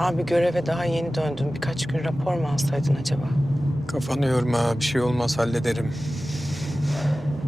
Abi göreve daha yeni döndüm. Birkaç gün rapor mu alsaydın acaba? Kafanı yorma, bir şey olmaz hallederim.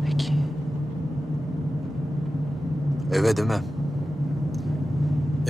Peki. Eve değil mi?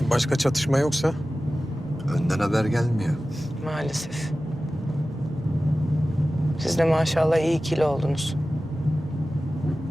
E, başka çatışma yoksa? Önden haber gelmiyor. Maalesef. Siz de maşallah iyi kilo oldunuz.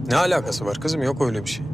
Ne alakası var kızım? Yok öyle bir şey.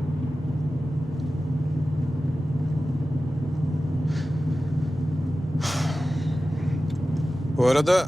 Bu arada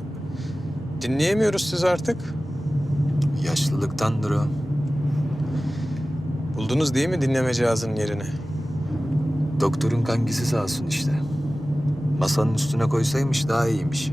dinleyemiyoruz sizi artık. Yaşlılıktandır o. Buldunuz değil mi dinleme cihazının yerini? Doktorun kankisi sağ olsun işte. Masanın üstüne koysaymış daha iyiymiş.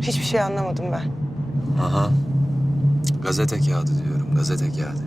Hiçbir şey anlamadım ben. Aha. Gazete kağıdı diyorum, gazete kağıdı.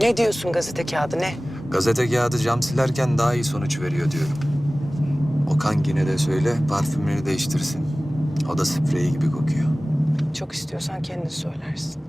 Ne diyorsun gazete kağıdı ne? Gazete kağıdı cam silerken daha iyi sonuç veriyor diyorum. O kankine de söyle parfümünü değiştirsin. O da spreyi gibi kokuyor. Çok istiyorsan kendin söylersin.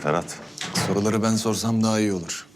Ferhat. Soruları ben sorsam daha iyi olur.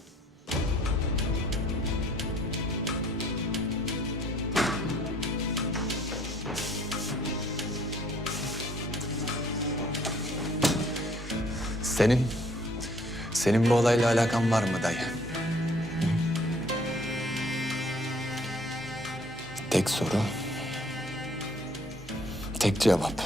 Senin, senin bu olayla alakan var mı dayı? Tek soru, tek cevap.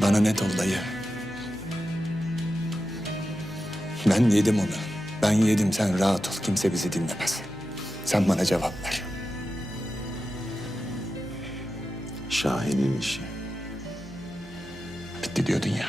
Bana net ol dayı. Ben yedim onu. Ben yedim sen rahat ol. Kimse bizi dinlemez. Sen bana cevap ver. Şahin'in işi. Bitti diyordun ya.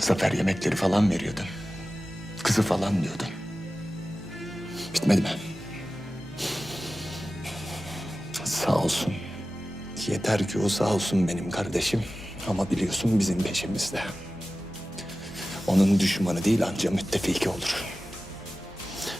Zafer yemekleri falan veriyordun. Kızı falan diyordun. Bitmedi mi? Sağ olsun. Yeter ki o sağ olsun benim kardeşim. Ama biliyorsun bizim peşimizde. Onun düşmanı değil anca müttefiki olur.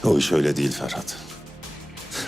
O iş öyle değil Ferhat.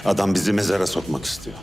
Adam bizi mezara sokmak istiyor.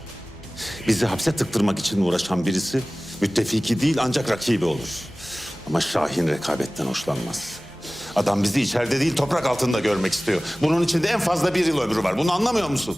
Bizi hapse tıktırmak için uğraşan birisi müttefiki değil ancak rakibi olur. Ama Şahin rekabetten hoşlanmaz. Adam bizi içeride değil toprak altında görmek istiyor. Bunun içinde en fazla bir yıl ömrü var. Bunu anlamıyor musun?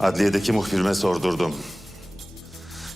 Adliyedeki muhbirime sordurdum.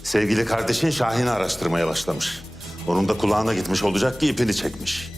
Sevgili kardeşin Şahin'i araştırmaya başlamış. Onun da kulağına gitmiş olacak ki ipini çekmiş.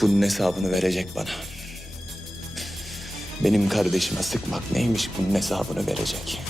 Bunun hesabını verecek bana. Benim kardeşime sıkmak neymiş bunun hesabını verecek.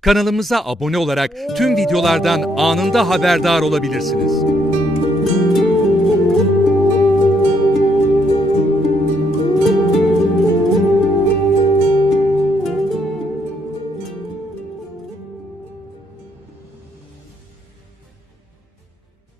Kanalımıza abone olarak tüm videolardan anında haberdar olabilirsiniz.